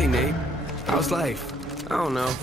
Hey, Nate. How's life? I don't know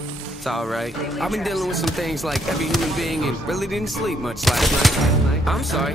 alright. I've been dealing with some things like every human being and really didn't sleep much last night. I'm sorry.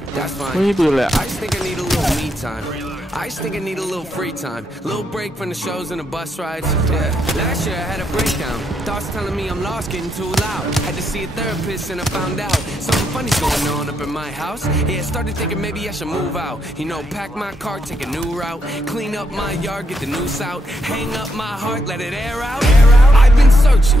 That's fine. What you do that? I just think I need a little me time. I just think I need a little free time. Little break from the shows and the bus rides. Yeah. Last year I had a breakdown. Thoughts telling me I'm lost, getting too loud. Had to see a therapist and I found out something funny's going on up in my house. Yeah, started thinking maybe I should move out. You know, pack my car, take a new route. Clean up my yard, get the noose out. Hang up my heart, let it air out. Air out searching.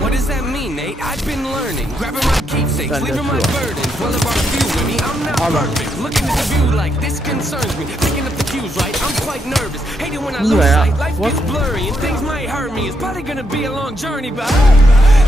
What does that mean, Nate? I've been learning. Grabbing my keepsakes, leaving my burdens. Well, a few with me, I'm not perfect. Looking at the view like this concerns me. Picking up the cues, right? I'm quite nervous. Hate it when I lose Yeah. sight. Life What? gets blurry and things might hurt me. It's probably gonna be a long journey, but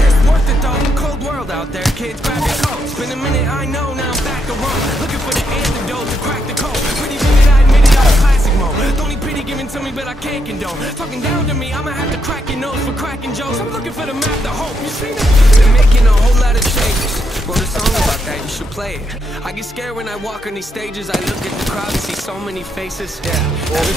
it's worth it though. Cold world out there, kids. Grab your coats. Been a minute, I know. Now I'm back to run. Looking for the antidote to crack the code. Pretty minute, I admit it, I was classic mode. The only pity given to me, but I can't condone. Talking down to me, I'ma have to crack your nose for cracking jokes. I'm looking for the map to hope. You see that? They're making a whole lot of changes. Wrote a song about that, you should play it. I get scared when I walk on these stages. I look at the crowd and see so many faces. Yeah. That's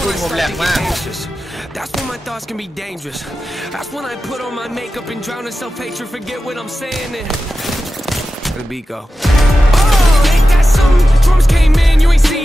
when I start to get anxious. That's when my thoughts can be dangerous. That's when I put on my makeup and drown in self-hatred. Forget what I'm saying and let the beat go. Oh, ain't that something? Drums came in, you ain't see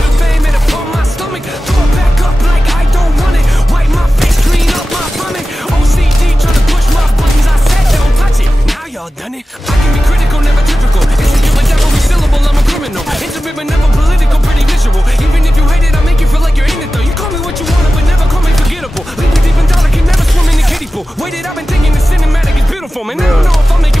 y'all done it. I can be critical, never typical. Insecure with every syllable, I'm a criminal. Intimate never political, pretty visual. Even if you hate it, I make you feel like you're in it though. You call me what you want, but never call me forgettable. Leave you deep in thought, I can never swim in the kiddie pool. Waited, I've been thinking the cinematic is beautiful, man. I don't know if I'm making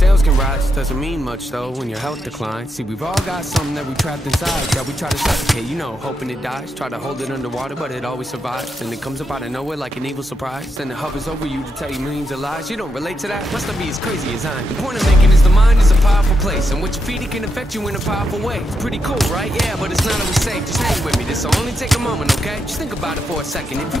sales can rise, doesn't mean much though when your health declines. See, we've all got something that we trapped inside that we try to suffocate, you know, hoping it dies. Try to hold it underwater, but it always survives. And it comes up out of nowhere like an evil surprise. Then it hovers over you to tell you millions of lies. You don't relate to that? Must not be as crazy as I am. The point I'm making is the mind is a powerful place, and what you feed it can affect you in a powerful way. It's pretty cool, right? Yeah, but it's not always safe. Just hang with me. This will only take a moment, okay? Just think about it for a second. If you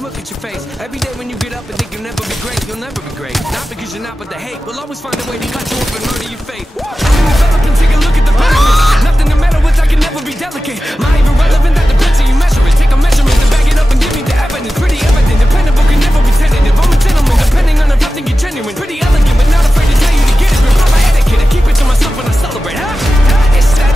look at your face every day when you get up and think you'll never be great, you'll never be great. Not because you're not, but the hate will always find a way to cut you and murder your faith. Can develop and take a look at the pyramids. Nothing to meddle with, I can never be delicate. My even relevant, that depends how you measure it. Take a measurement to back it up and give me the evidence. Pretty evident, dependable can never be tentative. I'm a gentleman, depending on if I think you're genuine. Pretty elegant, but not afraid to tell you to get it. But proper etiquette, I keep it to myself when I celebrate. Huh? It's that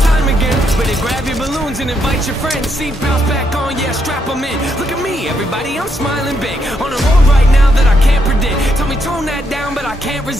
time again. Better grab your balloons and invite your friends. Seat belts back on, yeah, strap them in. Look at me, everybody, I'm smiling big. On a road right now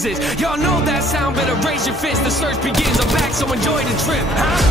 Y'all know that sound, better raise your fist. The search begins, I'm back, so enjoy the trip. Huh?